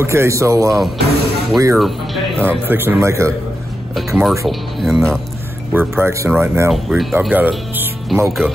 Okay, so uh, we are uh, fixing to make a, a commercial, and uh, we're practicing right now. We, I've got to smoke a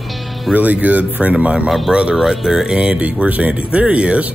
really good friend of mine, my brother right there, Andy. Where's Andy? There he is.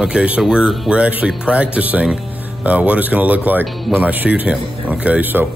Okay, so we're we're actually practicing uh, what it's going to look like when I shoot him. Okay, so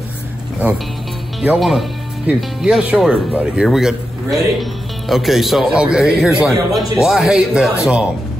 uh, y'all want to? You got to show everybody here. We got. Ready? Okay, so okay, here's Andy, line. I want you to Well, I hate that line. song.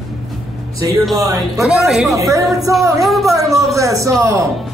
Say your line. Come on, Andy. My favorite song. Everybody loves that song.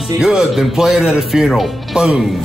Say- Good, then play it at a funeral. Boom.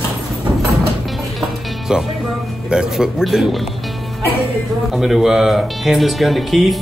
So that's what we're doing. I'm going to uh, hand this gun to Keith.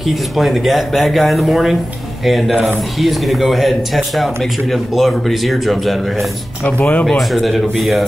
Keith is playing the ga- bad guy in the morning, and um, he is going to go ahead and test out and make sure he doesn't blow everybody's eardrums out of their heads. Oh boy, oh Make boy. sure that it'll be a,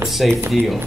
a safe deal.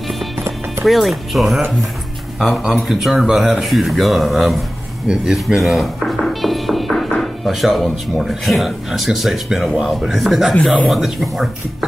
Really? So I'm, I'm concerned about how to shoot a gun. I'm, it, it's been a. I shot one this morning. I was gonna say it's been a while, but I shot one this morning.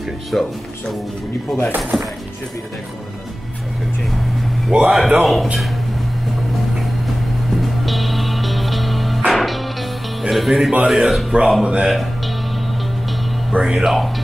okay, so. So when you pull that back, it should be the next one in the chain. Well, I don't. And if anybody has a problem with that, bring it on.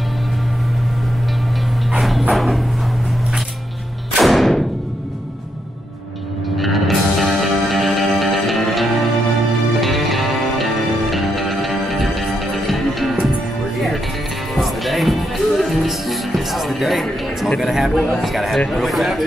It's all gotta happen. It's gotta happen real fast.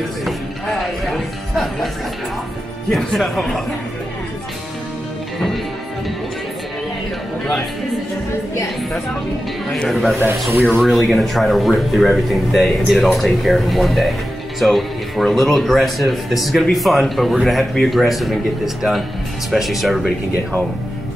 Concerned about that, so we are really gonna try to rip through everything today and get it all taken care of in one day. So if we're a little aggressive, this is gonna be fun, but we're gonna have to be aggressive and get this done, especially so everybody can get home.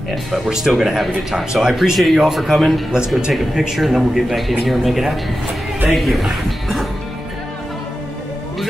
And, but we're still gonna have a good time. So I appreciate you all for coming. Let's go take a picture and then we'll get back in here and make it happen. Thank you.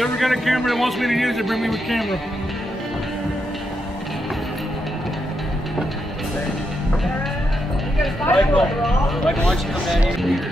Who's ever got a camera that wants me to use it, bring me with camera.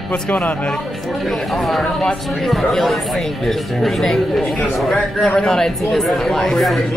What's going on, Maddie? We are watching Gilly sing, which is pretty dang cool. Never thought I'd see this in my life.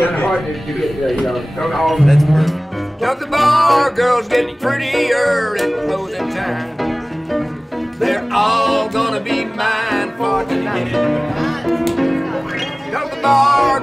Down the bar, girls getting prettier at closing time. They're all gonna be mine for tonight.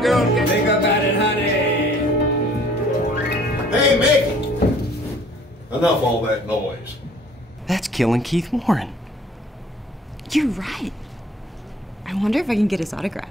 Down the bar, girls get think about it, honey. Hey, Mickey! Enough all that noise. That's killing Keith Warren. You're right. I wonder if I can get his autograph.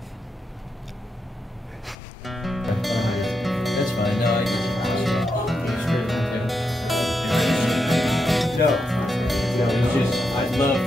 That's fine. No, I get No. No, it's just, I love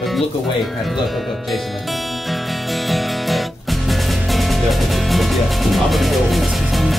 the look away kind of, look, look, look, Jason. Look. Yeah, I'm gonna go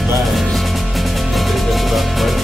back. Okay, that's about right.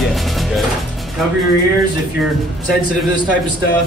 Yeah. Okay. Cover your ears if you're sensitive to this type of stuff.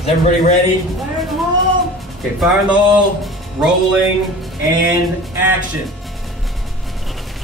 Is everybody ready? Fire in the hole! Okay, fire in the hole, rolling, and action.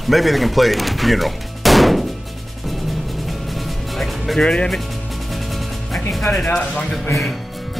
Maybe they can play at your funeral. You ready, Andy? I can cut it out as long as we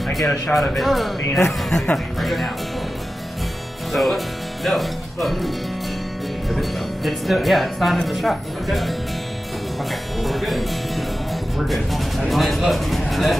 I get a shot of it being absolutely right now. So No, look. it's still yeah, it's not in the shot. Okay. Okay. We're good. We're good. And then look, see that?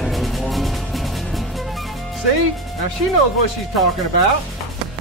See? Now she knows what she's talking about.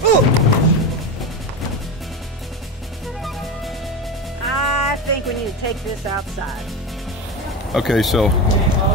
Ooh! I think we need to take this outside. Okay, so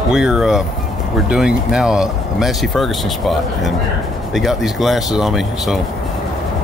we're uh, we're doing now a, a Massey Ferguson spot, and they got these glasses on me. So,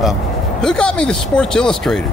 um, who got me the Sports Illustrated?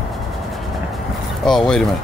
Oh, wait a minute.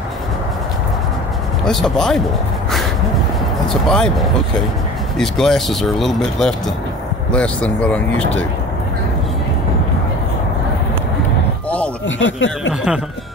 That's a Bible. That's a Bible. Okay, these glasses are a little bit left less than what I'm used to. All of them.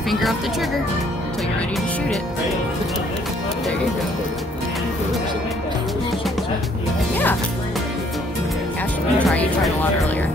your finger off the trigger until you're ready to shoot it. There you go. Yeah. Ash, you try. You tried a lot earlier.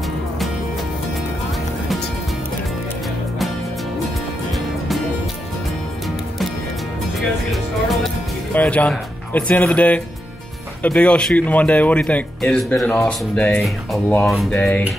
You guys get a start on that? All right, John. It's the end of the day. A big old shoot in one day. What do you think? It has been an awesome day, a long day,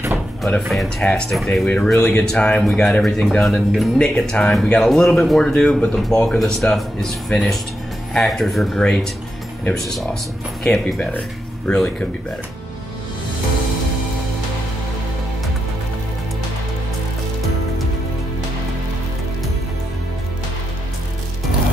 but a fantastic day. We had a really good time. We got everything done in the nick of time. We got a little bit more to do, but the bulk of the stuff is finished. Actors were great, and it was just awesome. Can't be better. Really couldn't be better.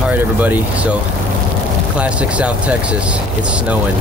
All right, everybody. So, classic South Texas. It's snowing.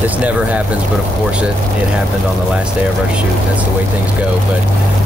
This never happens, but of course it, it happened on the last day of our shoot. That's the way things go. But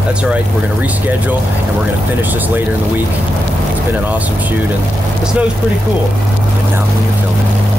that's all right. We're going to reschedule and we're going to finish this later in the week. It's been an awesome shoot and the snow's pretty cool. But not when you're filming.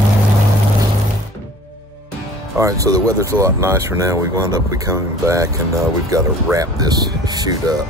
All right, so the weather's a lot nicer now. We wound up we coming back, and uh, we've got to wrap this shoot up.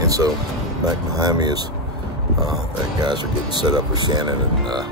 And so back behind me is uh, the guys are getting set up with Shannon. And uh,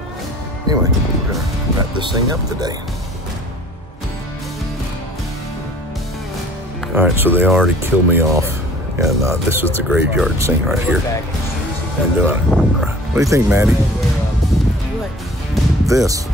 anyway, we're gonna wrap this thing up today. All right, so they already killed me off, and uh, this is the graveyard scene right here. And uh, what do you think, Maddie? This.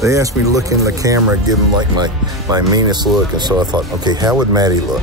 They asked me to look in the camera, give them like my, my meanest look, and so I thought, okay, how would Maddie look?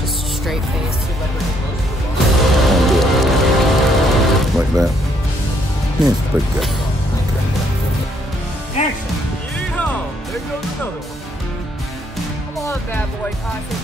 Just straight face. Like that. Yeah, it's pretty good. Bad boy posse.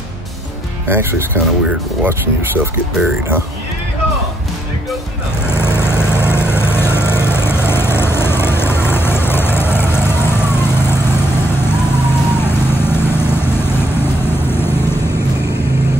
Actually, it's kind of weird watching yourself get buried, huh? Yeehaw! There goes another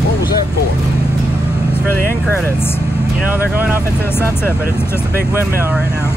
What was that for? It's for the end credits. You know, they're going off into the sunset, but it's just a big windmill right now.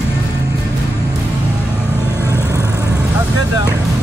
That's good though.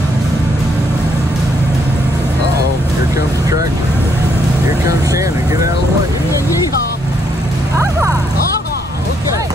Comes the tractor. Here comes Shannon. Get out of the way. Uh-huh. Uh-huh. Okay.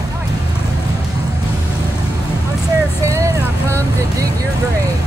I'm Sheriff Shannon, and I've come to dig your grave.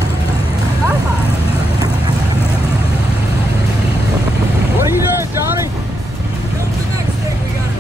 Uh-huh. What are you doing, Johnny? What's the next thing we gotta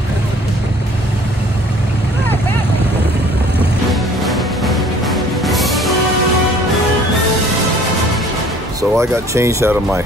So I got changed out of my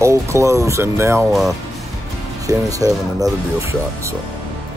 old clothes, and now uh, Shannon's having another deal shot. So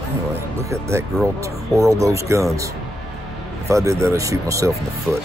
anyway, look at that girl twirl those guns. If I did that, I'd shoot myself in the foot.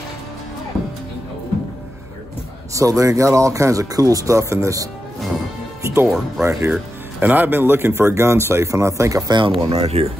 So they got all kinds of cool stuff in this uh, store right here. And I've been looking for a gun safe, and I think I found one right here.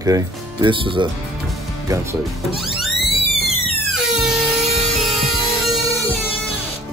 Okay, this is a gun safe.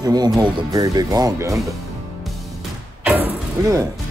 It won't hold a very big long gun, but look at that.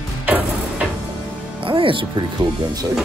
I think it's a pretty cool gun safe.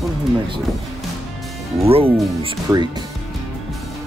What who makes it? Rose Creek.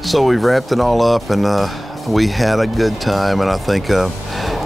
So we wrapped it all up and uh, we had a good time and I think uh,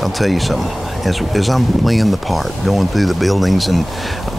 I'll tell you something. As, as I'm playing the part, going through the buildings and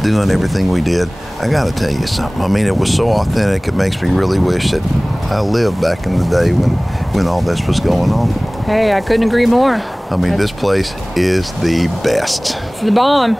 doing everything we did, I got to tell you something. I mean, it was so authentic. It makes me really wish that I lived back in the day when when all this was going on. Hey, I couldn't agree more. I mean, this place is the best. It's the bomb.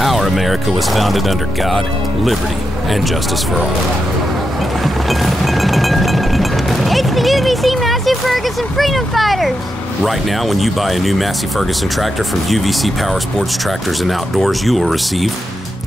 Our America was founded under God, liberty, and justice for all. It's the UVC Massey Ferguson Freedom Fighters. Right now, when you buy a new Massey Ferguson tractor from UVC Power Sports Tractors and Outdoors, you will receive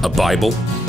a Bible, a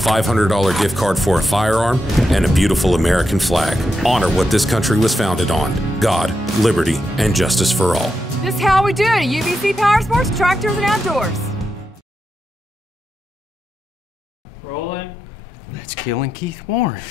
$500 gift card for a firearm, and a beautiful American flag. Honor what this country was founded on God, liberty, and justice for all. This is how we do it at UVC Power Sports Tractors and Outdoors. Rolling. That's killing Keith Warren.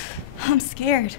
I'm scared.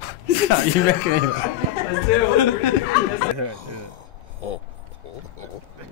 you making it. Let's do it. Let's do it. Oh.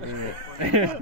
do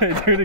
it